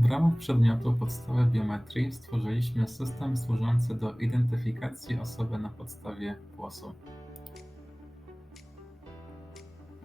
W ramach przedmiotu podstawy biometrii stworzyliśmy system służący do identyfikacji osoby na podstawie głosu.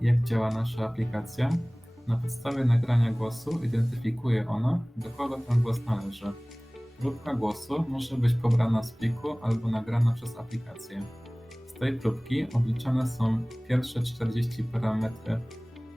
Jak działa nasza aplikacja? Na podstawie nagrania głosu identyfikuje ona, do kogo ten głos należy. Próbka głosu może być pobrana z pliku albo nagrana przez aplikację. Z tej próbki obliczane są pierwsze 40 parametry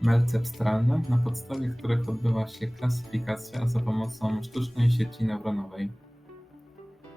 melcepstralne, na podstawie których odbywa się klasyfikacja za pomocą sztucznej sieci neuronowej.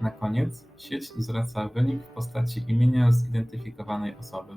Na koniec sieć zwraca wynik w postaci imienia zidentyfikowanej osoby.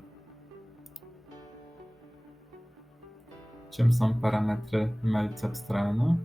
Czym są parametry melcepstralne?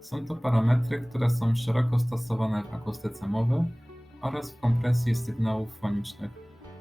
Są to parametry, które są szeroko stosowane w akustyce mowy oraz w kompresji sygnałów fonicznych.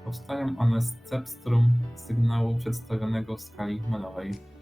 Powstają one z cepstrum sygnału przedstawionego w skali melowej.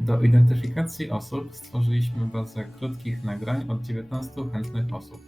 Do identyfikacji osób stworzyliśmy bazę krótkich nagrań od 19 chętnych osób.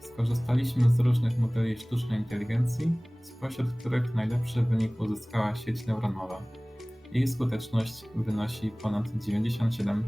Skorzystaliśmy z różnych modeli sztucznej inteligencji, spośród których najlepszy wynik uzyskała sieć neuronowa. Jej skuteczność wynosi ponad 97%.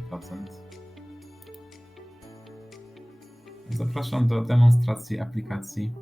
Zapraszam do demonstracji aplikacji.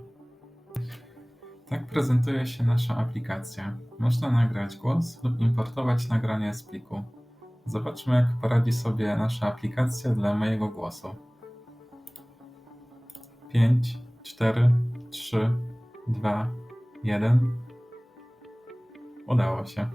Tak prezentuje się nasza aplikacja. Można nagrać głos lub importować nagranie z pliku. Zobaczmy, jak poradzi sobie nasza aplikacja dla mojego głosu. 5, 4, 3, 2, 1. Udało się.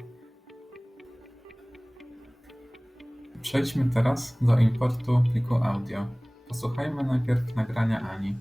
Przejdźmy teraz do importu pliku audio. Posłuchajmy najpierw nagrania Ani.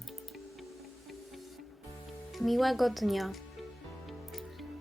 Miłego dnia.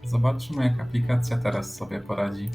Zobaczmy, jak aplikacja teraz sobie poradzi.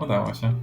Udało się.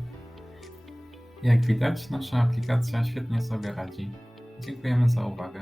Jak widać, nasza aplikacja świetnie sobie radzi. Dziękujemy za uwagę.